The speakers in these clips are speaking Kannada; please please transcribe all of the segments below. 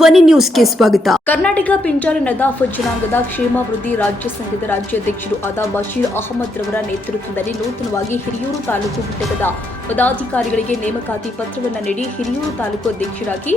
ಧ್ವನಿ ನ್ಯೂಸ್ಗೆ ಸ್ವಾಗತ. ಕರ್ನಾಟಕ ಪಿಂಜಾರ ನದಾಫ್ ಜನಾಂಗದ ಕ್ಷೇಮಾಭಿವೃದ್ಧಿ ರಾಜ್ಯ ಸಂಘದ ರಾಜ್ಯಾಧ್ಯಕ್ಷರು ಆದ ಬಶೀರ್ ಅಹಮದ್ ರವರ ನೇತೃತ್ವದಲ್ಲಿ ನೂತನವಾಗಿ ಹಿರಿಯೂರು ತಾಲೂಕು ಘಟಕದ ಪದಾಧಿಕಾರಿಗಳಿಗೆ ನೇಮಕಾತಿ ಪತ್ರವನ್ನು ನೀಡಿ ಹಿರಿಯೂರು ತಾಲೂಕು ಅಧ್ಯಕ್ಷರಾಗಿ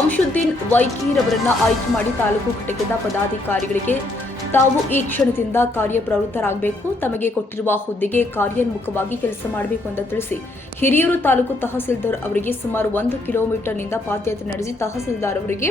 ಅಂಶುದ್ದೀನ್ ವೈಕೀರ್ ಅವರನ್ನು ಆಯ್ಕೆ ಮಾಡಿ ತಾಲೂಕು ಘಟಕದ ಪದಾಧಿಕಾರಿಗಳಿಗೆ ತಾವು ಈ ಕ್ಷಣದಿಂದ ಕಾರ್ಯಪ್ರವೃತ್ತರಾಗಬೇಕು, ತಮಗೆ ಕೊಟ್ಟಿರುವ ಹುದ್ದೆಗೆ ಕಾರ್ಯೋನ್ಮುಖವಾಗಿ ಕೆಲಸ ಮಾಡಬೇಕು ಅಂತ ತಿಳಿಸಿ. ಹಿರಿಯೂರು ತಾಲೂಕು ತಹಸೀಲ್ದಾರ್ ಅವರಿಗೆ ಸುಮಾರು ಒಂದು ಕಿಲೋಮೀಟರ್ನಿಂದ ಪಾದಯಾತ್ರೆ ನಡೆಸಿ ತಹಸೀಲ್ದಾರ್ ಅವರಿಗೆ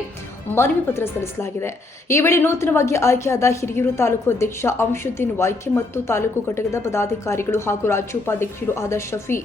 ಮನವಿ ಪತ್ರ ಸಲ್ಲಿಸಲಾಗಿದೆ. ಈ ವೇಳೆ ನೂತನವಾಗಿ ಆಯ್ಕೆಯಾದ ಹಿರಿಯೂರು ತಾಲೂಕು ಅಧ್ಯಕ್ಷ ಅಂಶುದ್ದೀನ್ ವಾಯ್ಕೆ ಮತ್ತು ತಾಲೂಕು ಘಟಕದ ಪದಾಧಿಕಾರಿಗಳು ಹಾಗೂ ರಾಜ್ಯ ಉಪಾಧ್ಯಕ್ಷರು ಆದ ಶಫಿ,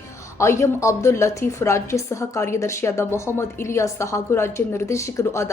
ಐಎಂ ಅಬ್ದುಲ್ ಲತೀಫ್, ರಾಜ್ಯ ಸಹ ಕಾರ್ಯದರ್ಶಿಯಾದ ಮೊಹಮ್ಮದ್ ಇಲಿಯಾಸ್ ಹಾಗೂ ರಾಜ್ಯ ನಿರ್ದೇಶಕರು ಆದ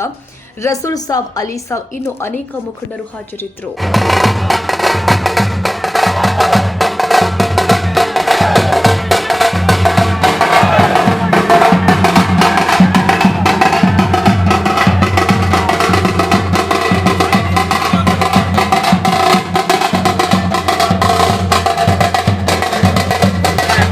ರಸೂಲ್ ಸಾಬ್, ಅಲಿ ಸಾಬ್ ಇನ್ನು ಅನೇಕ ಮುಖಂಡರು ಹಾಜರಿದ್ದರು. ろう。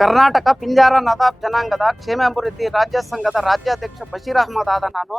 ಕರ್ನಾಟಕ ಪಿಂಜಾರ ನದಾಬ್ ಜನಾಂಗದ ಕ್ಷೇಮಾಭಿವೃದ್ಧಿ ರಾಜ್ಯ ಸಂಘದ ರಾಜ್ಯಾಧ್ಯಕ್ಷ ಬಶೀರ್ ಅಹಮದ್ ಆದ ನಾನು.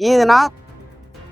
ಈ ದಿನ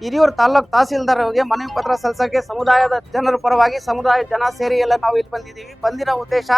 ಹಿರಿಯೂರು ತಾಲ್ಲೂಕು ತಹಸೀಲ್ದಾರ್ ಅವರಿಗೆ ಮನವಿ ಪತ್ರ ಸಲ್ಲಿಸೋಕ್ಕೆ ಸಮುದಾಯದ ಜನರ ಪರವಾಗಿ ಸಮುದಾಯ ಜನ ಸೇರಿ ಎಲ್ಲ ನಾವು ಇಲ್ಲಿ ಬಂದಿದ್ದೀವಿ. ಬಂದಿರೋ ಉದ್ದೇಶ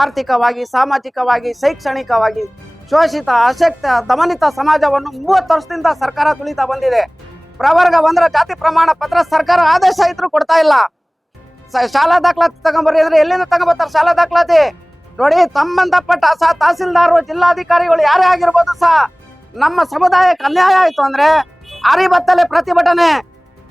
ಆರ್ಥಿಕವಾಗಿ, ಸಾಮಾಜಿಕವಾಗಿ, ಶೈಕ್ಷಣಿಕವಾಗಿ, ಶೋಷಿತ, ಅಶಕ್ತ, ದಮನಿತ ಸಮಾಜವನ್ನು ಮೂವತ್ತು ವರ್ಷದಿಂದ ಸರ್ಕಾರ ತುಳಿತಾ ಬಂದಿದೆ. ಪ್ರವರ್ಗ ಒಂದರ ಜಾತಿ ಪ್ರಮಾಣ ಪತ್ರ ಸರ್ಕಾರ ಆದೇಶ ಇದ್ರು ಕೊಡ್ತಾ ಇಲ್ಲ. ಶಾಲಾ ದಾಖಲಾತಿ ತಗೊಂಬರ್ರಿ ಅಂದ್ರೆ ಎಲ್ಲಿಂದ ತಗೊಂಬರ್ತಾರೆ ಶಾಲಾ ದಾಖಲಾತಿ? ನೋಡಿ ಸಂಬಂಧಪಟ್ಟ ಸಹ ತಹಸೀಲ್ದಾರು, ಜಿಲ್ಲಾಧಿಕಾರಿಗಳು ಯಾರೇ ಆಗಿರ್ಬೋದು ಸಹ ನಮ್ಮ ಸಮುದಾಯಕ್ಕೆ ಅನ್ಯಾಯ ಆಯ್ತು ಅಂದ್ರೆ ಅರಿಬತ್ತಲೆ ಪ್ರತಿಭಟನೆ,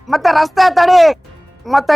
ಮತ್ತೆ ರಸ್ತೆ ತಡಿ, ಮತ್ತೆ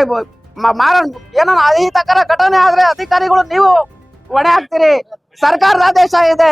ಮಾರ, ಏನೋ ಅಹಿತಕರ ಘಟನೆ ಆದ್ರೆ ಅಧಿಕಾರಿಗಳು ನೀವು ಹೊಣೆ ಹಾಕ್ತೀರಿ. ಸರ್ಕಾರದ ಆದೇಶ ಇದೆ,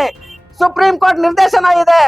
ಸುಪ್ರೀಂ ಕೋರ್ಟ್ ನಿರ್ದೇಶನ ಇದೆ.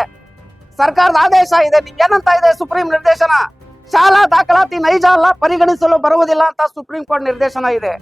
ಸರ್ಕಾರದ ಆದೇಶ ಇದೆ, ನಿಮ್ಗೆ ಏನಂತ ಇದೆ ಸುಪ್ರೀಂ ನಿರ್ದೇಶನ? ಶಾಲಾ ದಾಖಲಾತಿ ನೈಜ ಅಲ್ಲ, ಪರಿಗಣಿಸಲು ಬರುವುದಿಲ್ಲ ಅಂತ ಸುಪ್ರೀಂ ಕೋರ್ಟ್ ನಿರ್ದೇಶನ ಇದೆ.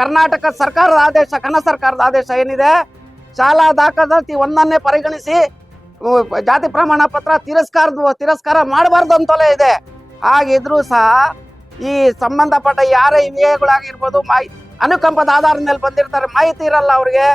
ಕರ್ನಾಟಕ ಸರ್ಕಾರದ ಆದೇಶ ಕನ್ನಡ ಸರ್ಕಾರದ ಆದೇಶ ಏನಿದೆ? ಶಾಲಾ ದಾಖಲಾತಿ ಒಂದನ್ನೇ ಪರಿಗಣಿಸಿ ಜಾತಿ ಪ್ರಮಾಣ ಪತ್ರ ತಿರಸ್ಕಾರದ ತಿರಸ್ಕಾರ ಮಾಡಬಾರ್ದು ಅಂತಲೇ ಇದೆ. ಹಾಗಿದ್ರು ಸಹ ಈ ಸಂಬಂಧಪಟ್ಟ ಯಾರೇ ವಿಷಯಗಳಾಗಿರ್ಬೋದು ಮಾಹಿತಿ ಅನುಕಂಪದ ಆಧಾರದ ಮೇಲೆ ಬಂದಿರ್ತಾರೆ, ಮಾಹಿತಿ ಇರಲ್ಲ ಅವ್ರಿಗೆ.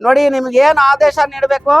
ನೋಡಿ, ನಿಮ್ಗೆ ಏನು ಆದೇಶ ನೀಡಬೇಕು?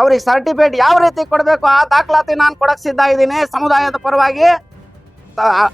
ಅವ್ರಿಗೆ ಸರ್ಟಿಫಿಕೇಟ್ ಯಾವ ರೀತಿ ಕೊಡಬೇಕು? ಆ ದಾಖಲಾತಿ ನಾನು ಕೊಡಕ್ಕೆ ಸಿದ್ಧ ಇದ್ದೀನಿ ಸಮುದಾಯದ ಪರವಾಗಿ.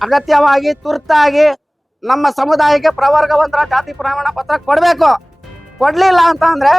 ಅಗತ್ಯವಾಗಿ, ತುರ್ತಾಗಿ ನಮ್ಮ ಸಮುದಾಯಕ್ಕೆ ಪ್ರವರ್ಗ ಒಂದರ ಜಾತಿ ಪ್ರಮಾಣ ಪತ್ರ ಕೊಡಬೇಕು. ಕೊಡಲಿಲ್ಲ ಅಂತ ಅಂದ್ರೆ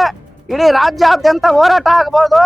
ಇಡೀ ರಾಜ್ಯಾದ್ಯಂತ ಹೋರಾಟ ಆಗ್ಬೋದು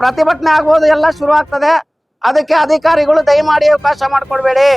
ಪ್ರತಿಭಟನೆ ಆಗ್ಬೋದು, ಎಲ್ಲ ಶುರು ಆಗ್ತದೆ. ಅದಕ್ಕೆ ಅಧಿಕಾರಿಗಳು ದಯಮಾಡಿ ಅವಕಾಶ ಮಾಡಿಕೊಡ್ಬೇಡಿ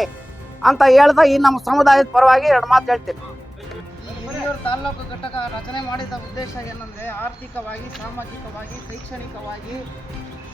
ಅಂತ ಹೇಳ್ದ ಈ ನಮ್ಮ ಸಮುದಾಯದ ಪರವಾಗಿ ಎರಡು ಮಾತು ಹೇಳ್ತೀನಿ. ತಾಲ್ಲೂಕು ಘಟಕ ರಚನೆ ಮಾಡಿದ ಉದ್ದೇಶ ಏನಂದ್ರೆ ಆರ್ಥಿಕವಾಗಿ, ಸಾಮಾಜಿಕವಾಗಿ, ಶೈಕ್ಷಣಿಕವಾಗಿ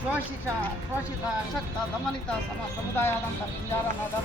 ಶೋಷಿತ ಶೋಷಿತ, ಅಶಕ್ತ, ದಮನಿತ ಸಮ ಸಮುದಾಯ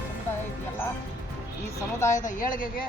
ಸಮುದಾಯ ಇದೆಯಲ್ಲ ಈ ಸಮುದಾಯದ ಏಳಿಗೆಗೆ,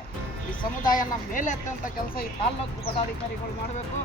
ಈ ಸಮುದಾಯನ ಮೇಲೆತ್ತಂಥ ಕೆಲಸ ಈ ತಾಲ್ಲೂಕು ಪದಾಧಿಕಾರಿಗಳು ಮಾಡಬೇಕು.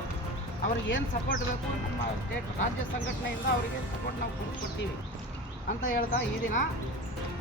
ಅವ್ರಿಗೆ ಏನು ಸಪೋರ್ಟ್ ಬೇಕು, ನಮ್ಮ ಸ್ಟೇಟ್ ರಾಜ್ಯ ಸಂಘಟನೆಯಿಂದ ಅವರಿಗೆ ಸಪೋರ್ಟ್ ನಾವು ಕೊಡ್- ಕೊಡ್ತೀವಿ ಅಂತ ಹೇಳ್ತಾ ಈ ದಿನ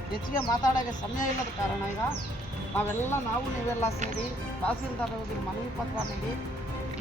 ಹೆಚ್ಚಿಗೆ ಮಾತಾಡೋಕ್ಕೆ ಸಮಯ ಇಲ್ಲದ ಕಾರಣ ಈಗ ನಾವೆಲ್ಲ ನಾವು, ನೀವೆಲ್ಲ ಸೇರಿ ತಹಸೀಲ್ದಾರ್ ಅವರಿಗೆ ಮನವಿ ಪತ್ರ ನೀಡಿ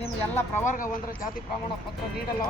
ನಿಮಗೆಲ್ಲ ಪ್ರವರ್ಗ ಒಂದರ ಜಾತಿ ಪ್ರಮಾಣ ಪತ್ರ ನೀಡಲು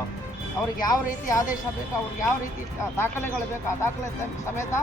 ಅವ್ರಿಗೆ ಯಾವ ರೀತಿ ಆದೇಶ ಬೇಕು, ಅವ್ರಿಗೆ ಯಾವ ರೀತಿ ದಾಖಲೆಗಳು ಬೇಕು, ಆ ದಾಖಲೆ ಸಮೇತ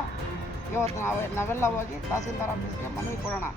ಇವತ್ತು ನಾವು ನಾವೆಲ್ಲ ಹೋಗಿ ತಹಸೀಲ್ದಾರ್ ಆಫೀಸ್ಗೆ ಮನವಿ ಕೊಡೋಣ.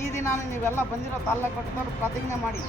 ಈ ದಿನ ನೀವೆಲ್ಲ ಬಂದಿರೋ ತಾಲೂಕು ಘಟಕದವ್ರು ಪ್ರತಿಜ್ಞೆ ಮಾಡಿ.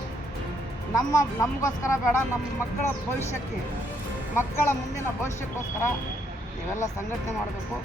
ನಮ್ಮ ನಮಗೋಸ್ಕರ ಬೇಡ, ನಮ್ಮ ಮಕ್ಕಳ ಭವಿಷ್ಯಕ್ಕೆ, ಮಕ್ಕಳ ಮುಂದಿನ ಭವಿಷ್ಯಕ್ಕೋಸ್ಕರ ನೀವೆಲ್ಲ ಸಂಘಟನೆ ಮಾಡಬೇಕು,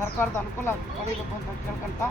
ಸರ್ಕಾರದ ಅನುಕೂಲ ಪಡಿಬೇಕು ಅಂತ ಕೇಳ್ಕೊಂತ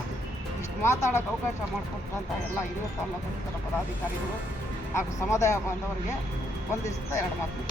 ಇಷ್ಟು ಮಾತಾಡೋಕೆ ಅವಕಾಶ ಮಾಡಿಕೊಟ್ಟಂಥ ಎಲ್ಲ ಹಿರಿಯ ತಾಲೂಕು ಪದಾಧಿಕಾರಿಗಳು ಹಾಗೂ ಸಮುದಾಯ ಬಾಂಧವರಿಗೆ ಒಂದಿಷ್ಟು ಎರಡು ಮಾತು.